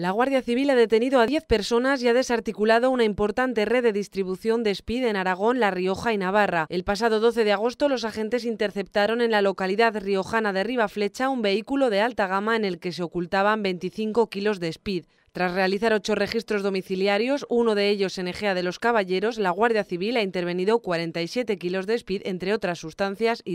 La Guardia Civil ha detenido a 10 personas y ha desarticulado una importante red de distribución de speed en Aragón, La Rioja y Navarra. El pasado 12 de agosto los agentes interceptaron en la localidad riojana de Ribaflecha un vehículo de alta gama en el que se ocultaban 25 kilos de speed. Tras realizar ocho registros domiciliarios, uno de ellos en Egea de los Caballeros, la Guardia Civil ha intervenido 47 kilos de speed, entre otras sustancias y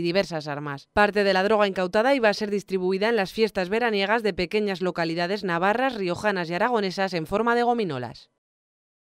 diversas armas. Parte de la droga incautada iba a ser distribuida en las fiestas veraniegas de pequeñas localidades navarras, riojanas y aragonesas en forma de gominolas.